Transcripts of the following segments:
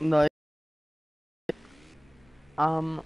Nee. Um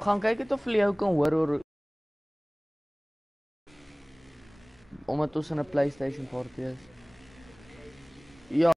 gaan kyk het of Leo kan hoor oor omdat ons in 'n PlayStation party is. Ja.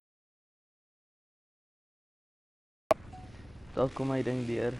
Daar kom hy ding deur.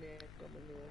Nee, kom maar nie.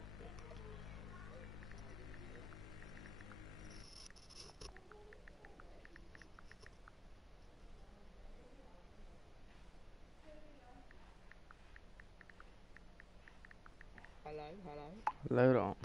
Hallo, hallo. Laura.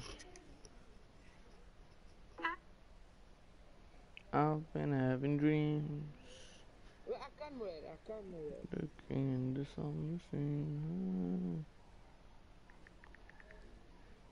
I've been having dreams, O, Ek kan hoor, ek kan hoor. looking in the summer scene.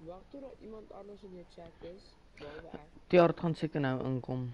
Wag totdat iemand anders in jou chat is. Behalwe ek. Die hart gaan seker nou inkom.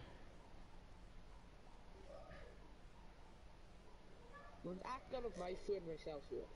Want ek kan op my foon myself hoor.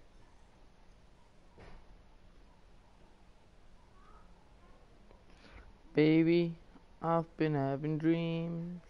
Baby, I've been having dreams,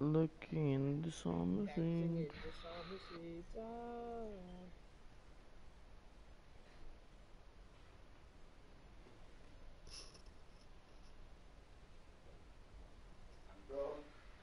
looking in the summer Ek sing scene. dit, dis al besluit. Ah.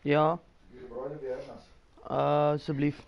Ja, Jullie bruine Bernas. uh, asseblief.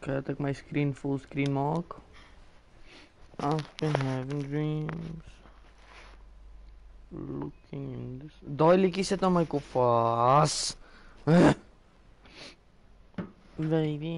Kyk dat ek my screen full screen maak. I've been having dreams. Looking in this. Daai liedjie sit aan my kop vas. Baby.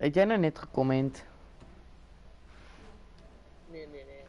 Het jy nou net gekomment? Nee, nee, nee.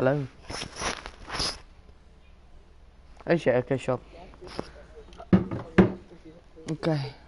Hallo. Is jy okay, shop? Okay.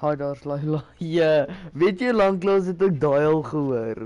Hi daar's Laila. Ja, weet jy lanklaas het ek daai al gehoor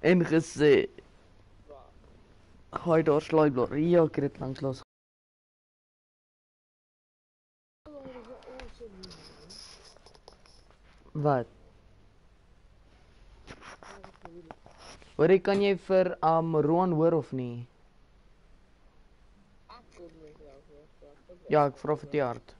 en gesê? "Hi daar's Laila." Ja, ek het dit lanklaas. Wat? Het. Hoorie, kan jy vir um Roan hoor of nie? Ek hoor. ek dink Ja, ek ek vra vir hoor. Tiart.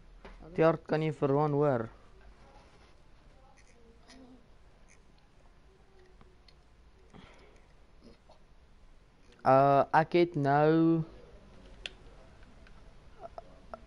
Tiart, kan jy vir Roan hoor? Uh ek het nou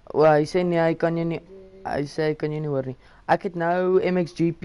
O, hy sê nee, hy kan jy nie hy sê hy kan jy nie hoor nie. Ek het nou MXGP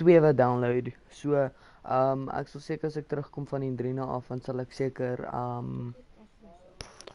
2 wat download. So, um ek sal seker as ek terugkom van die 3 na af, dan sal ek seker um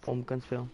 hom kan speel.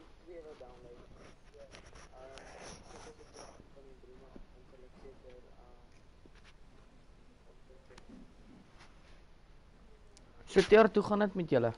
So teer toe gaan dit met julle.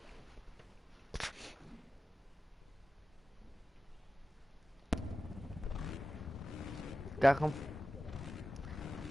Ek gaan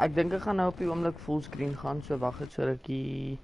Ek dink ek gaan nou op die oomblik fullscreen gaan, so wag net so rukkie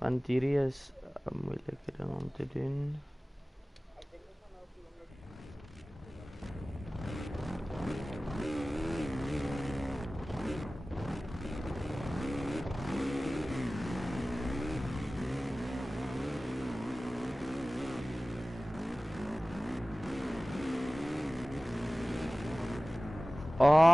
want hierdie is 'n moeilike ding om te doen.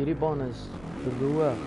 Hierdie baan is droog.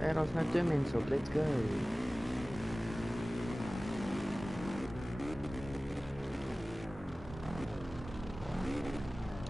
En ons nou twee mense op, let's go.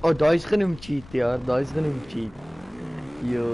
Oh, daai is genoem cheat, ja, daai is genoem cheat. Yo.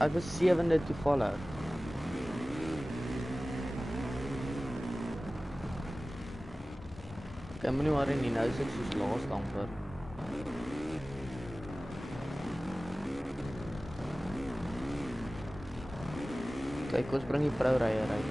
Ek was sewende toevallig. Ek moet nie worry nie, nou ek soos laaste amper. Kyk, ons bring die vrou ryer uit.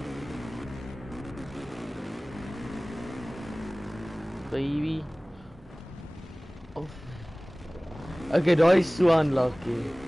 Baby. Of. Okay, daai is so unlucky.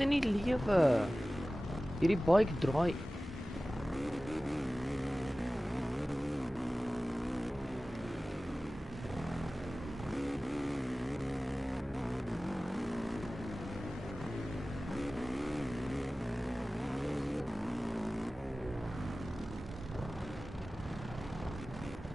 In die lewe? Hierdie bike draai.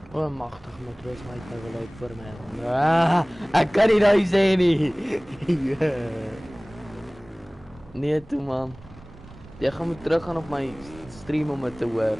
O, oh, magtig matroos my nou wil uit vir my. Ah, ek kan nie daai sê nie. nee toe man. Jy gaan moet terug gaan op my stream om dit te hoor.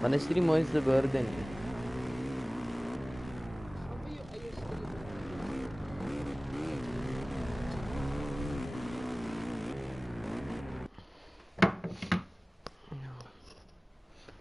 Want is die mooiste woorde nie?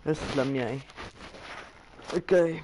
Dis slim jy. Okay.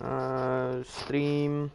Uh stream.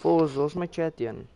Fos, ons my chat een.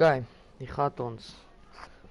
Okay, hier gaan ons.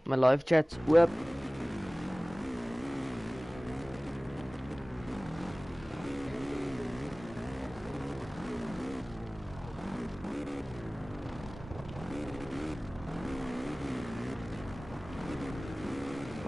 My live chat's oop.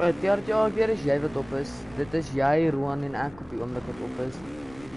Tjaartjie, ek weet is jy wat op is. Dit is jy, Roan en ek op die oomblik wat op is.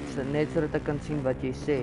So net sodat ek kan sien wat jy sê.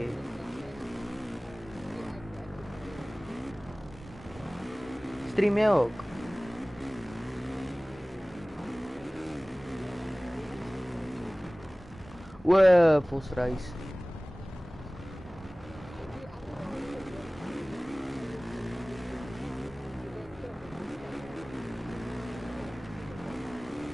Stream jy ook? O, volsreis.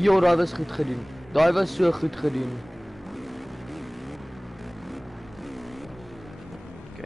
Jo, daai was goed gedoen. Daai was so goed gedoen.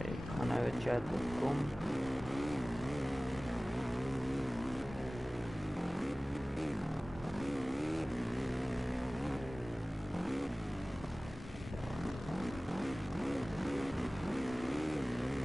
Ek gaan nou 'n chat opkom.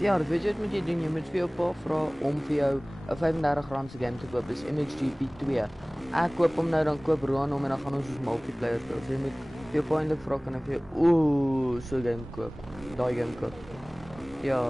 Ja, weet jy wat moet jy doen? Jy moet vir jou pa vra om vir jou 'n R35 se game te koop. Dis MXGP 2. Ek koop hom nou dan koop Roan hom en dan gaan ons soos multiplayer speel. So jy moet jou pa eintlik vra kan ek ooh so game koop. Daai game koop. Ja.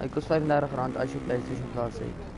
Hy kos R35 as jy PlayStation Plus het.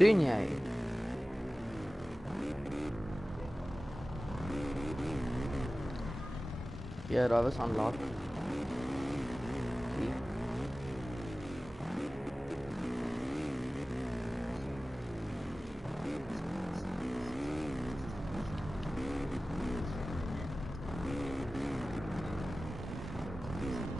Doen jy? Ja, daar was unlock.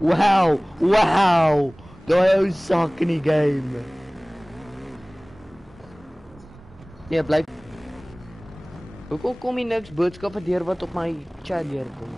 Wow, wow. Daai ou sak in die game. Ja, blyk. Hoekom kom nie niks boodskappe deur wat op my chat deurkom?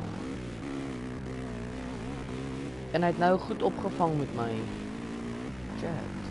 En hy het nou goed opgevang met my chat.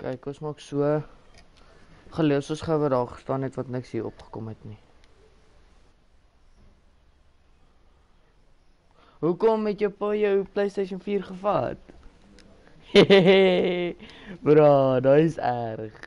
Kyk, ons maak so gelees ons gou wat daar gestaan het wat niks hier opgekom het nie. Hoekom het jou pa jou PlayStation 4 gevat? Bro, daai is erg.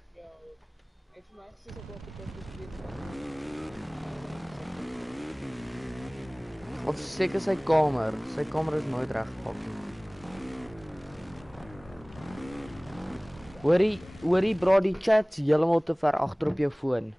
Of seker sy kamer. Sy kamer is nooit reggepak nie. Hoorie, hoorie bro, die chat's heeltemal te ver agter op jou foon.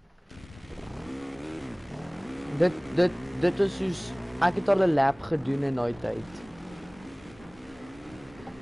Dit dit dit is soos ek het al 'n lap gedoen in daai tyd.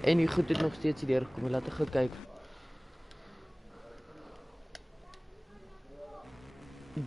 En die goed het nog steeds hier deurgekom. Laat ek gou kyk.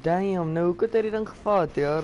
Damn, nou hoe het hy die ding gevat, ja?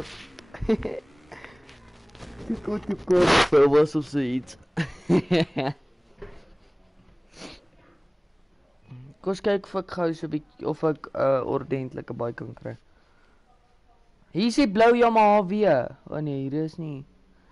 Die kort die kort vir was of so iets. Kom ons kyk of ek gou so 'n bietjie of ek 'n uh, ordentlike baie kan kry. Hier is die blou Yamaha weer. O oh nee, hier is nie.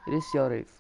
Hier is Yaref.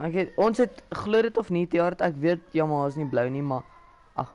Ek het ons het glo dit of nie, Tiaart, ek weet Yamaha is nie blou nie, maar ag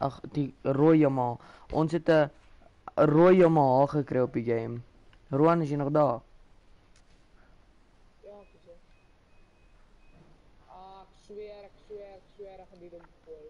ag die rooi Yamaha. Ons het 'n rooi Yamaha gekry op die game. Roan is jy nog daar? Ja, ek is er. Ah, ek sweer, ek sweer, ek ek gaan die ding gooi.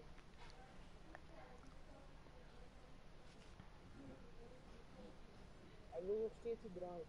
Hy wil nog steeds die draai.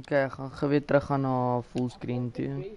Okay, ek gaan geweet terug gaan na fullscreen Die toe.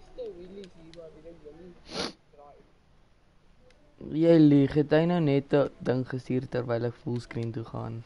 Jy lieg, het hy nou net 'n ding gestuur terwyl ek fullscreen toe gaan.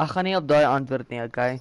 Ek gaan nie op daai antwoord nie, okay?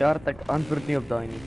Ja, ek antwoord nie op daai nie.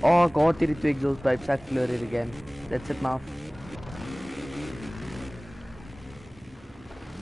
Oh, ek haat hierdie twee exhaust pipes. Ek verloor hierdie game. Dit sit my af.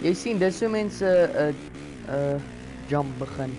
Jy sien, dis hoe mense 'n uh, 'n uh, jump begin.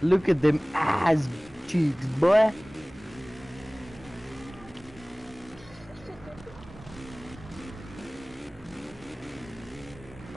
Look at them ass cheeks, boy.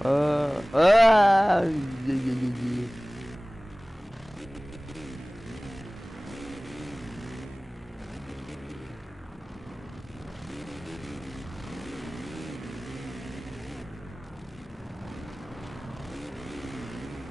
Uh, uh,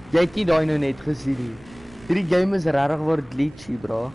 Jy het nie daai nou net gesien nie. Hierdie game is regtig waar glitchy, bro.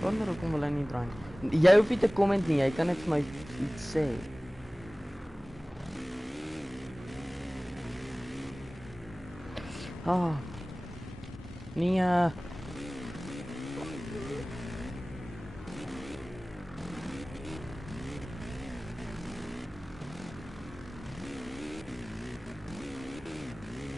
Wonder hoekom wil hy nie draai nie. Jy hoef nie te comment nie, jy kan net vir my iets sê. Ah. Nee. Uh...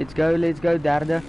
Let's go, let's go derde.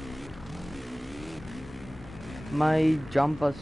My jump was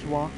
swak.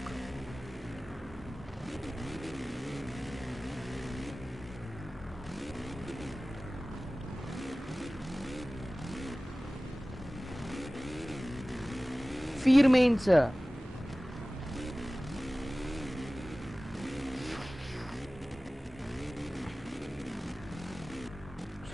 Vier.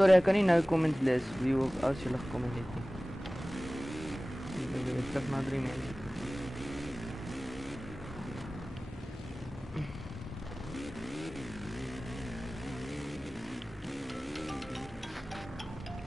Sorry, ek kan nie nou comments lees wie ook as julle gekomment het nie. Ek wil terug na drie mense.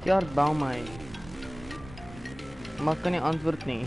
Ja, bou my. Maar ek kan nie antwoord nie.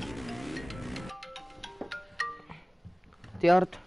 Tiart.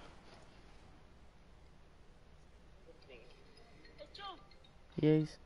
Yes.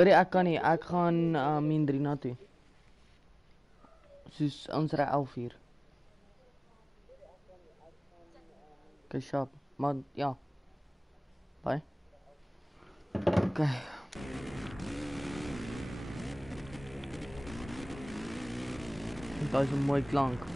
Hoorie, ek kan nie. Ek gaan uh, min 3 na toe. Soos ons ry 11 uur. Okay, sharp. Maar ja. Bye. Okay. Dit is 'n mooi klank.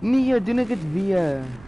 Nee, doen ek dit weer.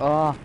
Ah.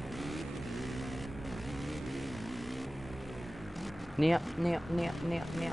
Nee, nee, nee, nee, nee.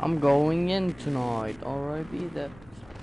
I'm going in tonight. Alright, be that.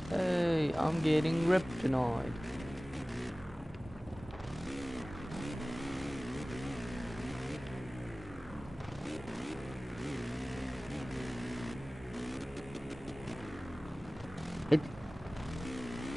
Hey, I'm getting ripped tonight.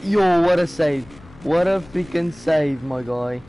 Yo, what a save! What a freaking save, my guy.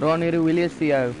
Ron, die wheelies vir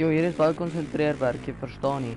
Jo, hier is baie konsentreerwerk, jy verstaan nie.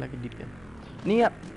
Lekker diep in. Nee.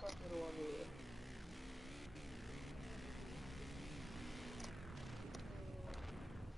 Kan er wel weer.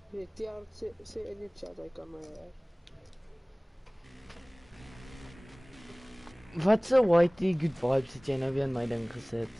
Weet je, se, se in de chat, ik kan maar. Wat 'n whitey good vibes het jy nou weer in my ding gesit?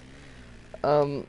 Um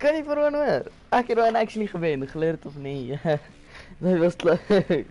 kan jy vir hoor? Ek het daai actually gewen, geleer het of nie? Dit was leuk.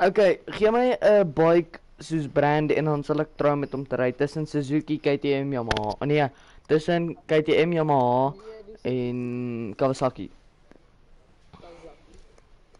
Okay, gee my 'n bike soos brand en dan sal ek trou met hom te ry tussen Suzuki, KTM, Yamaha. Oh nee, tussen KTM, Yamaha en Kawasaki. zak.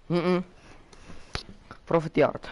Mhm. Profiteerd.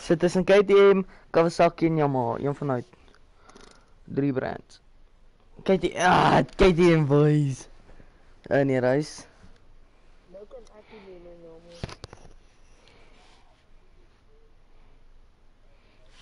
Sit tussen KTM, Kawasaki en Yamaha, een van uit drie brands. KTM, ah, KTM boys. Uh, nee, reis. Nou kan ik die nemen, jongen. Kijk, hier is een KTM. Wacht even, die antwoord hebben we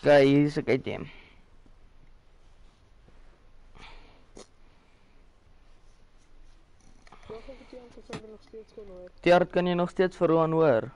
nog steeds gehoord. Die hart kan jy nog steeds vir Roan hoor.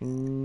Sheesh.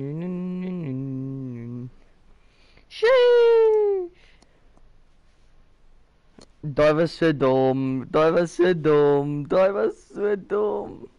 Daai was so dom, daai was so dom, daai was so dom.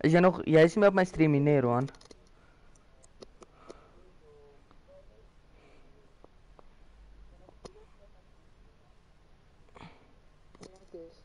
Is jy nog jy is nie meer op my stream nie, nee, Roan. Ja, het is.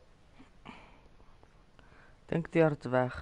Dink die hart weg.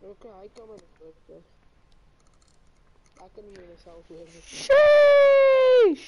Oké, hij kan me niet drukken. Ek kan nie myself hoor nie. Sheesh.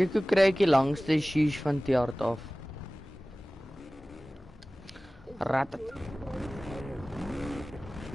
Check hoe kry ek die langste sheesh van die hart af. Rat.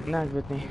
Nee, ek weet nie.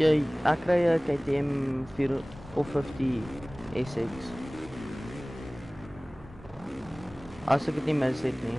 Jy ek kry 'n KTM 4 of 50 SX. As ek dit nie mis het nie.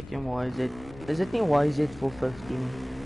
Ek jy maar is dit is dit nie YZ 450 nie?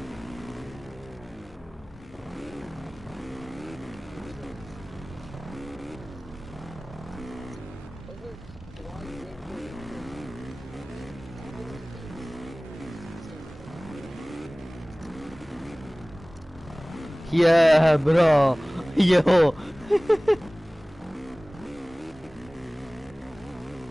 Yeah, bro. Yo.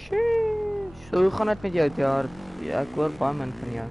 Sheesh. So hoe gaan dit met jou, jaar? Ja, ek hoor baie min van jou.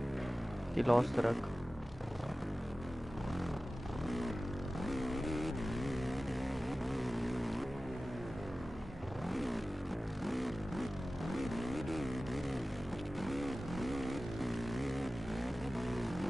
Die laaste ruk.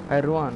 Hey Roan.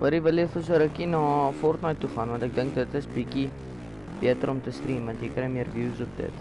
Hoorie wil jy vir so rukkie na Fortnite toe gaan want ek dink dit is bietjie beter om te stream want jy kry meer views op dit.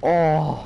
Oh.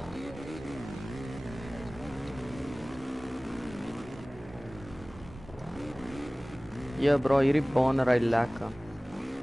Ja bro, hierdie baan ry lekker.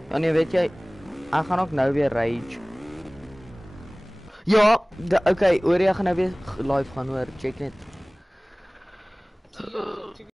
Ja nee, weet jy, ek gaan ook nou weer rage. Ja, de, okay, oor jy gaan nou weer live gaan hoor, check net.